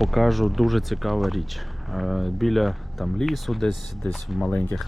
покажу дуже цікава річ. Е, Біля там лісу, десь десь в маленьких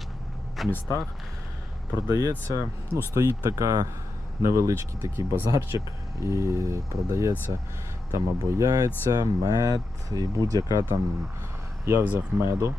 містах продається, ну, стоїть така невеличкий такий базарчик і продається там або яйця, мед і будь-яка там. Я взяв меду.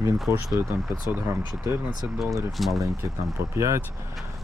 Він коштує там 500 грам 14 доларів, маленький там по 5.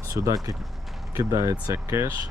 Сюди кидається кеш,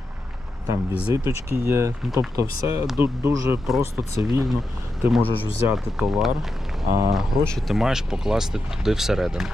там візиточки є. Ну, тобто все дуже просто, цивільно. Ти можеш взяти товар, а гроші ти маєш покласти туди всередину.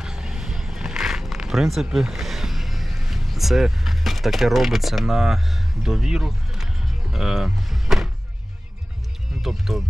В принципі, це таке робиться на довіру. Е, ну, тобто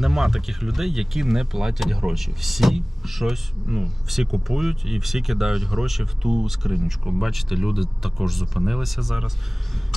нема таких людей, які не платять гроші. Всі щось, ну, всі купують і всі кидають гроші в ту скринючку. Бачите, люди також зупинилися зараз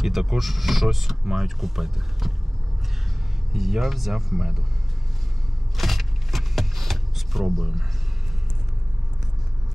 і також щось мають купити. Я взяв меду.